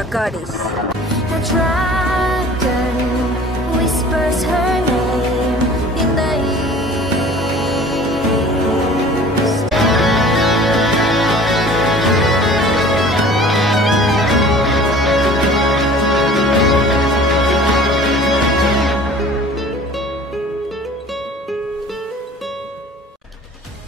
Dracaris. A dragon whispers her name in the east.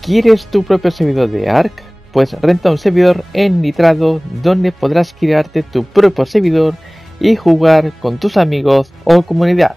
¿Quieres tu propio servidor de ARK? Pues renta un servidor en Nitrado donde podrás crearte tu propio servidor y jugar con tus amigos o comunidad.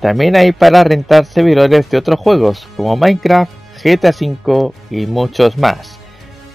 También hay para rentar servidores de otros juegos como Minecraft, GTA V y muchos más.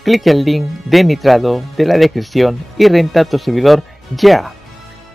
Clic el link de Nitrado de la descripción y renta tu servidor ya.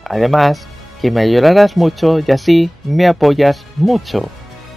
Además, que me ayudarás mucho y así me apoyas mucho.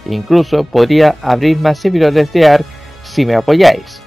Incluso podría abrir más servidores de ARK si me apoyáis.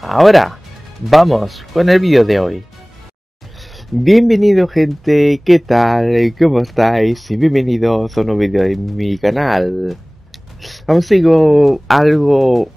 Ahora, vamos con el vídeo de hoy. Bienvenido gente, ¿qué tal? ¿Cómo estáis? Y bienvenidos a un nuevo vídeo en mi canal. Aún sigo algo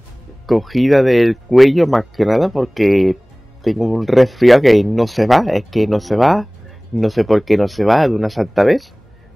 cogida del cuello más que nada porque tengo un resfriado que no se va, es que no se va, no sé por qué no se va de una santa vez,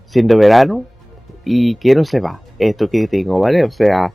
siendo verano, y que no se va esto que tengo, ¿vale? O sea,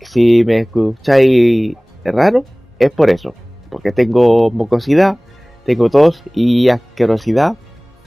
si me escucháis raro, es por eso, porque tengo mucosidad, tengo tos y asquerosidad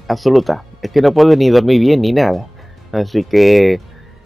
absoluta. Es que no puedo ni dormir bien ni nada. Así que,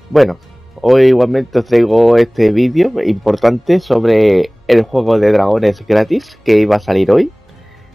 bueno, hoy igualmente os traigo este vídeo importante sobre el juego de dragones gratis que iba a salir hoy.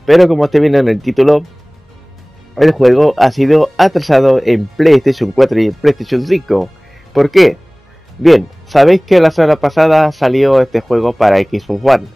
Pero como estáis viendo en el título, el juego ha sido atrasado en PlayStation 4 y en PlayStation 5. ¿Por qué? Bien, sabéis que la semana pasada salió este juego para Xbox One.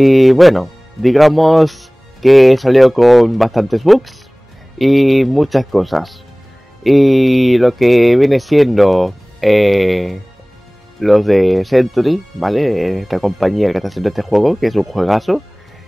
Y bueno, digamos que salió con bastantes bugs y muchas cosas. Y lo que viene siendo eh, los de Century, ¿vale? Esta compañía que está haciendo este juego, que es un juegazo.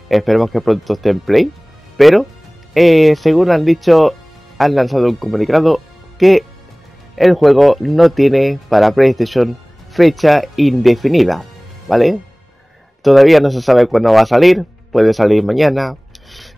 Esperemos que pronto esté en play. Pero, eh, según han dicho, han lanzado un comunicado que el juego no tiene para PlayStation fecha indefinida, ¿vale? Todavía no se sabe cuándo va a salir, puede salir mañana,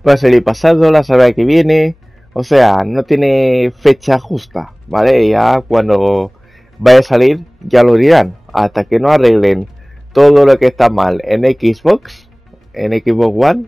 puede salir pasado, la semana que viene, o sea, no tiene fecha justa, ¿vale? Ya cuando vaya a salir ya lo dirán, hasta que no arreglen todo lo que está mal en Xbox, en Xbox One,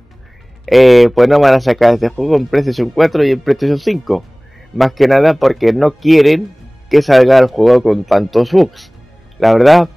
eh, pues no van a sacar este juego en PlayStation 4 y en PlayStation 5. Más que nada porque no quieren que salga el juego con tantos bugs. La verdad,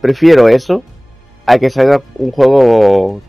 prefiero eso a que salga un juego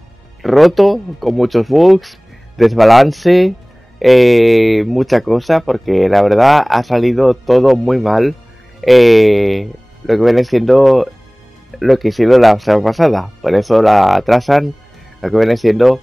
roto, con muchos bugs, desbalance, eh, mucha cosa, porque la verdad ha salido todo muy mal. Eh, lo que viene siendo lo que hicieron la semana pasada, por eso la atrasan, lo que viene siendo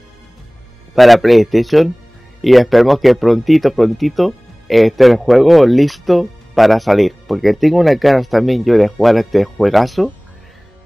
para PlayStation. Y esperemos que prontito, prontito esté el juego listo para salir. Porque tengo unas ganas también yo de jugar este juegazo.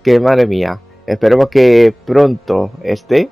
Que madre mía. Esperemos que pronto esté.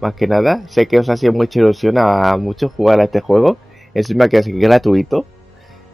Más que nada. Sé que os ha sido mucha ilusión a muchos jugar a este juego. Encima que es gratuito.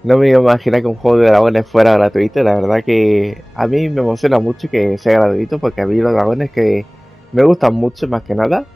No me imagino que un juego de dragones fuera gratuito. La verdad que a mí me emociona mucho que sea gratuito. Porque a mí los dragones que me gustan mucho más que nada.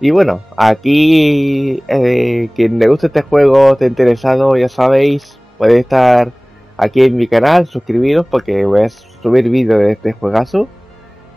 Y bueno, aquí eh, quien le guste este juego, esté interesado, ya sabéis, puede estar aquí en mi canal, suscribiros porque voy a subir vídeos de este juegazo.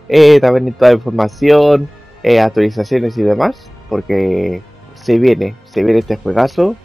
Eh, también toda la información, eh, actualizaciones y demás, porque se viene, se viene este juegazo.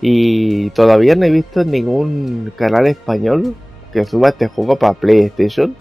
Y todavía no he visto ningún canal español que suba este juego para PlayStation.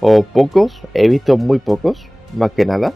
O pocos, he visto muy pocos, más que nada.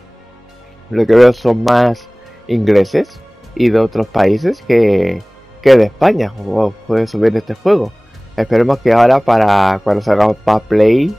Lo que veo son más ingleses y de otros países que, que de España. Wow, puede subir este juego. Esperemos que ahora para cuando salga para Play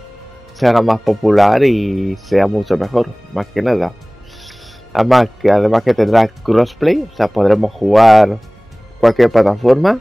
se haga más popular y sea mucho mejor, más que nada. Además que además que tendrá crossplay, o sea podremos jugar cualquier plataforma.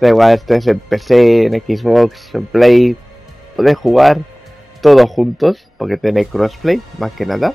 Da igual estés en PC, en Xbox, en Play, podéis jugar todos juntos porque tiene crossplay, más que nada.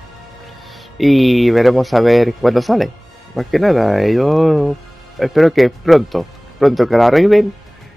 Y veremos a ver cuándo sale. Más que nada, yo espero que pronto, pronto que lo arreglen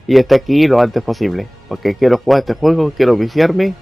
y esté aquí lo antes posible. Porque quiero jugar este juego, quiero viciarme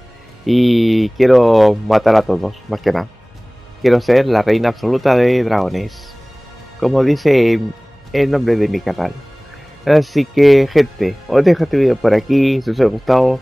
y quiero matar a todos, más que nada. Quiero ser la reina absoluta de dragones. Como dice el nombre de mi canal. Así que gente, os dejo este vídeo por aquí, si os ha gustado,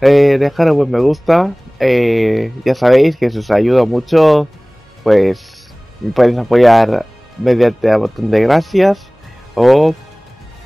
eh, dejar un buen me gusta, eh, ya sabéis que si os ayuda mucho, pues me podéis apoyar mediante el botón de gracias o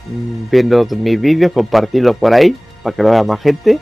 mm, viendo mis vídeos, compartirlo por ahí para que lo vea más gente.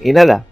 Y nada,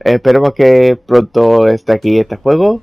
esperemos que pronto esté aquí este juego.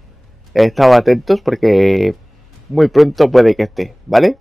Estad atentos porque muy pronto puede que esté, ¿vale?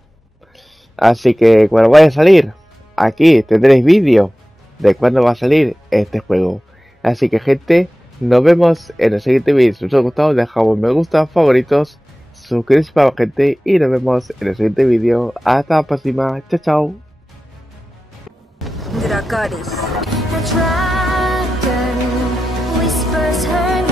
Así que cuando vaya a salir, aquí tendréis vídeo de cuándo va a salir este juego. Así que gente, nos vemos en el siguiente vídeo. Si os ha gustado, dejad me gusta, favoritos, suscribiros para gente y nos vemos en el siguiente vídeo. Hasta la próxima, chao chao.